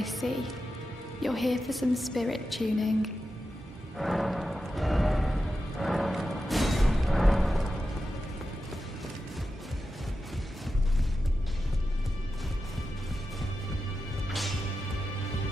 I see. You're here for some spirit tuning.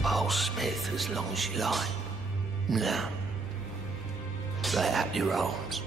I'll smith as long as you like. Now, lay out your arms.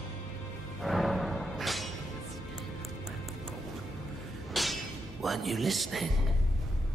Weren't you listening?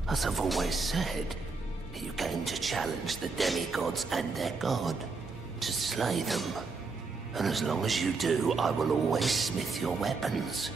As I've always said, you came to challenge the demigods and their god, to slay them. And as long as you do, I will always smith your weapons.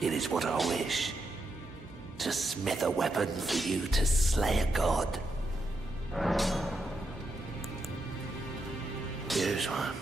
It is what I wish. To smith a weapon for you to slay a god. Here's one.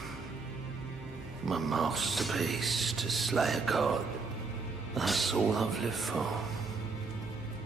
My masterpiece to slay a god. That's all I've lived for.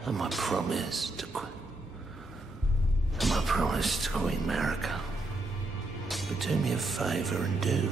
And my promise to Queen... And my promise to Queen Marika. But do me a favor and do...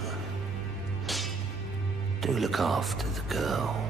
Do look after the girl.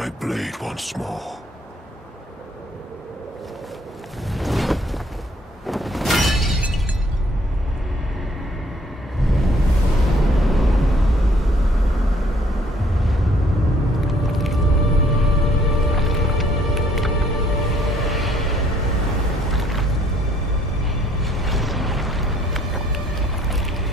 My blade once more.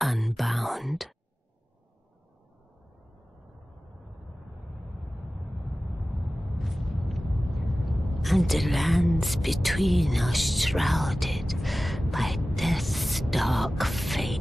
Unbound. And the lands between are shrouded by death's dark fate.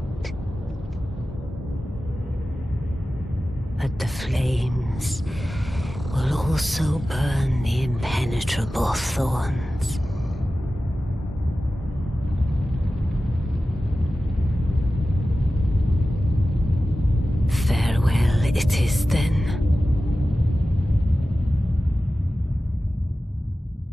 But the flames will also burn the impenetrable thorns.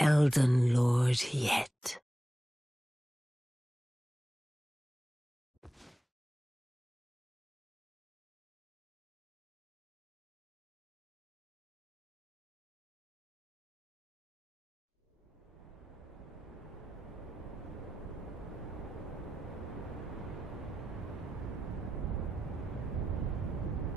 Elden Lord yet.